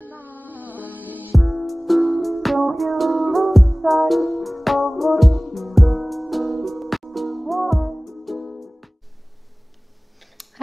Hi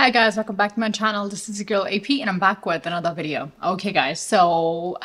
guys, welcome back to my channel. This is your girl AP and I'm back with another video. Okay guys, so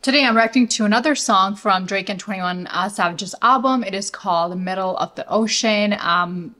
today I'm reacting to another song from Drake and 21 uh, Savage's album. It is called The Middle of the Ocean. Um,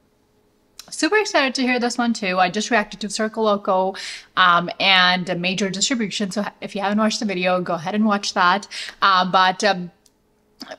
super excited to hear this one too. I just reacted to Circo Loco um, and a major distribution. So if you haven't watched the video, go ahead and watch that. Uh, but um,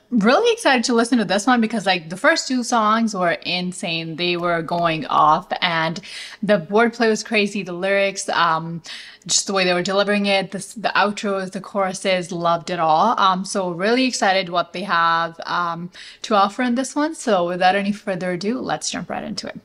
really excited to listen to this one because like the first two songs were insane they were going off and the wordplay was crazy the lyrics um just the way they were delivering it the, the outros the choruses loved it all um so really excited what they have um to offer in this one so without any further ado let's jump right into it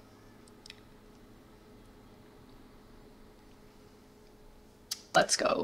let's go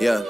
yeah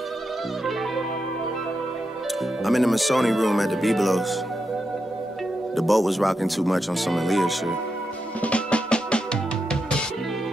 I'm in the Missoni room at the Byblos. The boat was rocking too much on some Aaliyah shit.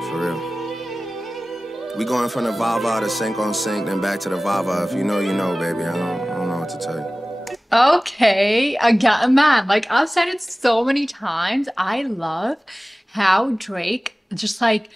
For real. We going from the Vava to Sink on Sink, then back to the Vava. If you know, you know, baby. I don't, I don't know what to tell you. Okay, again, man, like I've said it so many times. I love how Drake just like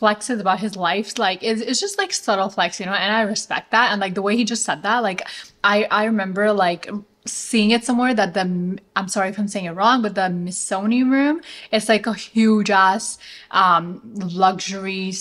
flexes about his life like it's, it's just like subtle flex you know and i respect that and like the way he just said that like i i remember like seeing it somewhere that the i'm sorry if i'm saying it wrong but the Missoni room it's like a huge ass um luxury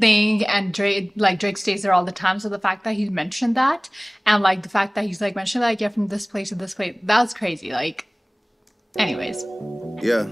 thing and Drake like Drake stays there all the time. So the fact that he mentioned that and like the fact that he's like mentioned like yeah from this place to this place that was crazy. Like anyways. Yeah.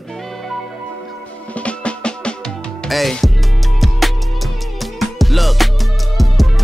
Hey.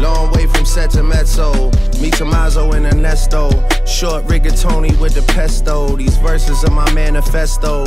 Long way from set to mezzo. Me Tommaso and Ernesto. Short rigatoni with the pesto. These verses are my manifesto.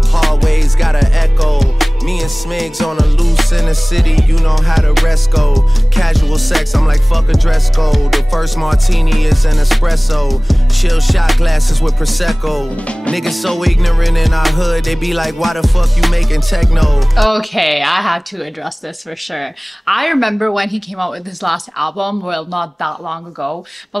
Hallways got an echo. Me and Smigs on a loose in the city, you know how the rest go. Casual sex, I'm like fuck a dress code. The first martini is an espresso. Chill shot glasses with Prosecco. Niggas so ignorant in our hood, they be like, why the fuck you making techno? Okay, I have to address this for sure. I remember when he came out with his last album, well, not that long ago, but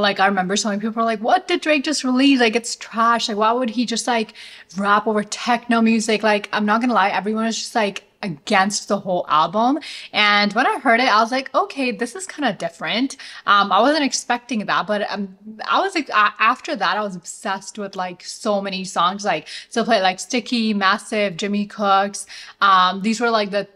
like I remember so many people were like, what did Drake just release? Like it's trash. Like why would he just like rap over techno music? Like I'm not gonna lie, everyone was just like, against the whole album. And when I heard it, I was like, okay, this is kind of different. Um, I wasn't expecting that, but um, I was like, after that, I was obsessed with like so many songs. Like, so play like Sticky, Massive, Jimmy Cooks. Um, these were like the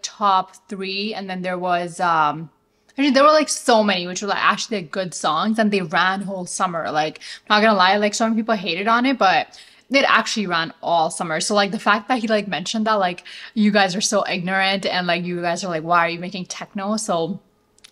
top three. And then there was, um, Actually, there were like so many, which were like actually good songs, and they ran whole summer. Like, I'm not gonna lie, like some people hated on it, but it actually ran all summer. So like the fact that he like mentioned that like you guys are so ignorant and like you guys are like why are you making techno? So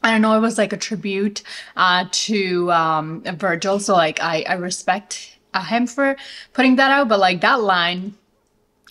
I don't know, it was like a tribute uh, to um, Virgil. So like I, I respect uh, him for putting that out, but like that line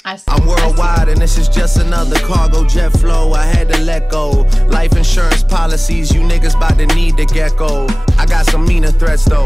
I, am worldwide and this is just another cargo jet flow. I had to let go. Life insurance policies, you niggas about to need the gecko. I got some meaner threats though.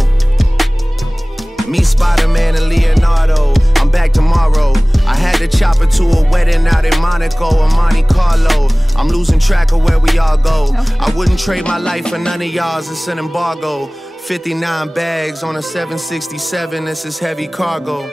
Me, Spider-Man, and Leonardo. I'm back tomorrow. I had to chop it to a wedding out in Monaco or Monte Carlo. I'm losing track of where we all go. I wouldn't trade my life for none of y'all's. It's an embargo. 59 bags on a 767. This is heavy cargo.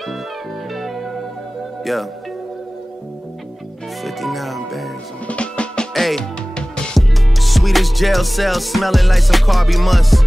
Yeah. 59 bags. Hey. Swedish jail cell smelling like some carby must.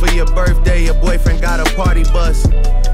For your birthday, your boyfriend got a party bus.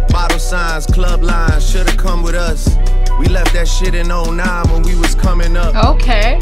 Bottle signs, club lines, should've come with us. We left that shit in 09 when we was coming up. Okay.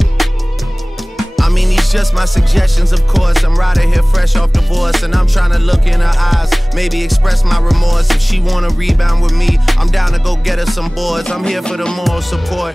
I mean, these just my suggestions, of course. I'm right here fresh off divorce, and I'm trying to look in her eyes, maybe express my remorse. If she wanna rebound with me, I'm down to go get her some boards. I'm here for the moral support.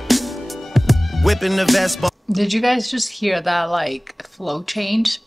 Whipping the vest. Did you guys just hear that like flow change?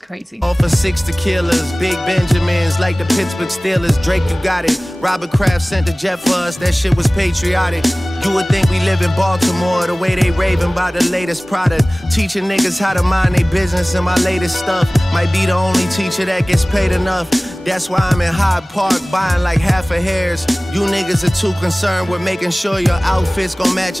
Crazy. All for six tequilas, big Benjamins like the Pittsburgh Steelers. Drake, you got it. Robert Kraft sent the jet for us, that shit was patriotic. You would think we live in Baltimore, the way they raving about the latest product. Teaching niggas how to mind their business and my latest stuff. Might be the only teacher that gets paid enough. That's why I'm in Hyde Park buying like half a hairs. You niggas are too concerned with making sure your outfits gon' match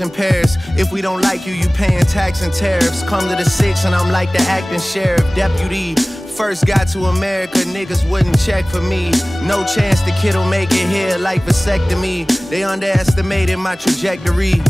in pairs. If we don't like you, you paying tax and tariffs. Come to the six and I'm like the acting sheriff, deputy first got to America, niggas wouldn't check for me. No chance the kid'll make it here like vasectomy. They underestimated my trajectory.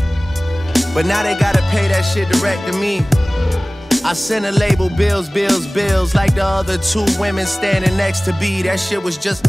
But now they gotta pay that shit direct to me. I sent a label bills, bills, bills, like the other two women standing next to B. That shit was just.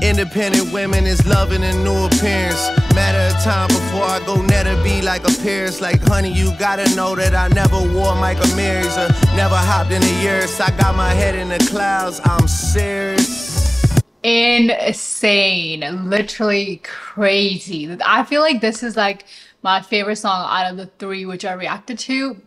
Independent women is loving a new appearance. Matter of time before I go netter be like a Paris. Like, honey, you gotta know that I never wore Michael Myers or never hopped in a years. I got my head in the clouds. I'm serious. Insane. Literally crazy. I feel like this is like my favorite song out of the three which I reacted to.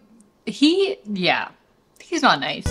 He, yeah, he's not nice.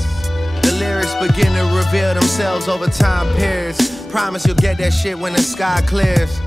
The lyrics begin to reveal themselves over time periods. Promise you'll get that shit when the sky clears.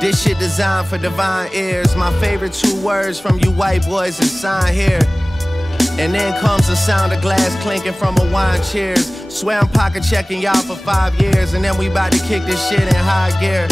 This shit designed for divine ears. My favorite two words from you white boys is sign here. And then comes the sound of glass clinking from a wine cheers. Swear I'm pocket checking y'all for five years, and then we about to kick this shit in high gear.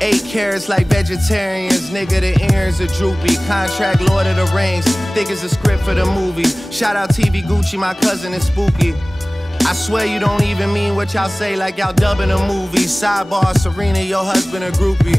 Eight carats like vegetarians, nigga, the ears are droopy. Contract Lord of the Rings, thick as a script for the movie. Shout out TV Gucci, my cousin is spooky. I swear you don't even mean what y'all say, like y'all dubbing a movie. Sidebar, Serena, your husband a groupie.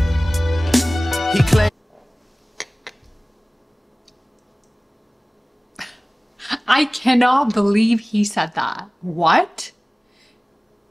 He claimed. I cannot believe he said that. What?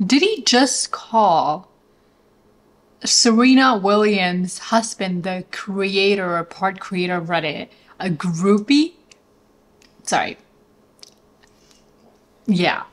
Did he just call Serena Williams' husband, the creator or part creator of Reddit, a groupie? Sorry. Yeah.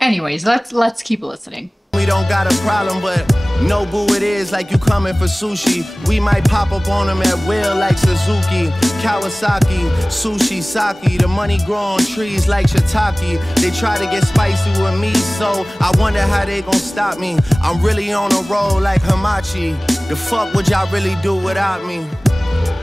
Anyways, let's let's keep listening. We don't got a problem, but no boo it is like you coming for sushi. We might pop up on them at will like Suzuki, Kawasaki, sushi, sake. The money grow on trees like shiitake. They try to get spicy with me, so I wonder how they gon' stop me. I'm really on a roll like Hamachi. The fuck would y'all really do without me?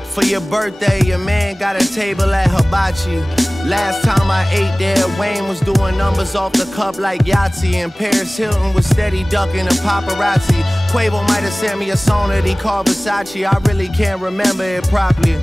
For your birthday, your man got a table at Hibachi. Last time I ate there, Wayne was doing numbers off the cup like Yahtzee, and Paris Hilton was steady ducking the paparazzi. Quavo might have sent me a song that he called Versace. I really can't remember it properly.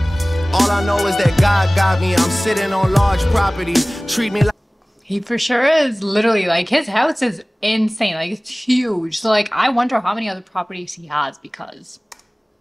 All I know is that God got me. I'm sitting on large property. Treat me like. He for sure is. Literally, like his house is insane. Like it's huge. So like I wonder how many other properties he has because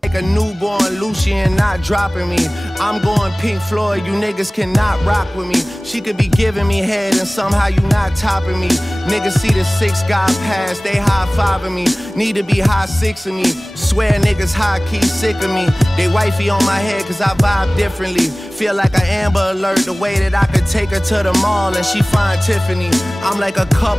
Like a newborn Lucian not dropping me. I'm going Pink Floyd, you niggas cannot rock with me. She could be giving me head and somehow you not topping me. Niggas see the six guy pass, they high fiving me. Need to be high six of me. Swear niggas high key sick of me. They wifey on my head cause I vibe differently. Feel like an Amber Alert the way that I could take her to the mall and she find Tiffany. I'm like a cup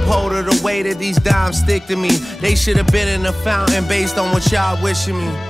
holder the way that these dimes stick to me. They should have been in the fountain based on what y'all wishing me.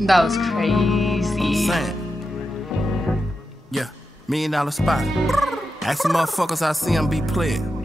That was crazy. Yeah, million dollar spot. Ask the motherfuckers I see them be playing.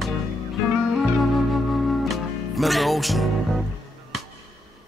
Middle ocean.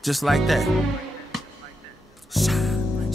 Just like that.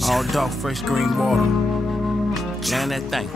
All dark, fresh green water. Man, that thing.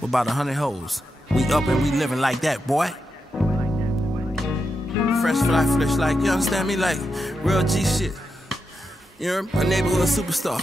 With about a hundred hoes. We up and we living like that, boy. Fresh fly, fresh like, you understand me? Like real G shit. You know, a neighborhood superstar.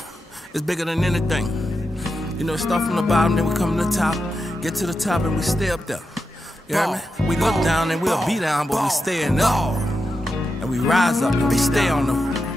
It's bigger than anything. You know, start from the bottom, then we come to the top. Get to the top and we stay up there. You hear me? We look down and we'll be down, but we staying up. And we rise up and we stay on the.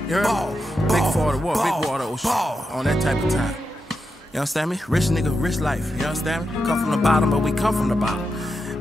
You heard me? Big water, water, big water, ocean. On that type of time. You understand me? Rich nigga, rich life. You understand me? Come from the bottom, but we come from the bottom.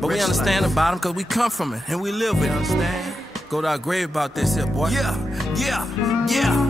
But we understand the bottom because we come from it and we live it. Understand? Go to our grave about this here, boy. Yeah, yeah, yeah.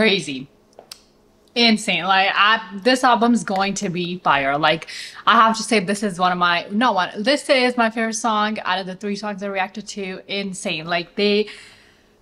Crazy. Insane. Like I, this album's going to be fire. Like i have to say this is one of my no one this is my favorite song out of the three songs i reacted to. Insane. Like they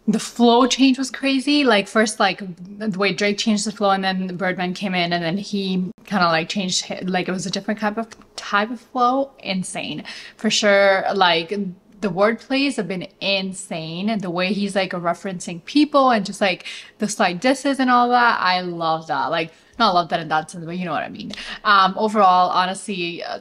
the flow change was crazy. Like first like the way drake changed the flow and then birdman came in and then he kind of like changed like it was a different type of type of flow. Insane. For sure like the word plays have been insane and the way he's like referencing people and just like the slight disses and all that. I love that. Like not love that in that sense but you know what i mean. Um overall honestly uh,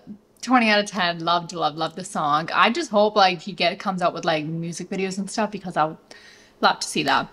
20 out of 10 loved love love the song. I just hope like he get comes out with like music videos and stuff because i would love to see that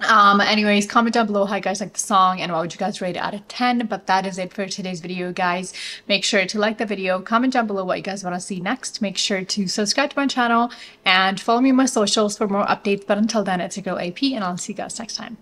Um, anyways, comment down below how you guys like the song and what would you guys rate it out of 10. But that is it for today's video, guys. Make sure to like the video, comment down below what you guys want to see next. Make sure to subscribe to my channel and follow me on my socials for more updates. But until then, it's your girl AP and I'll see you guys next time.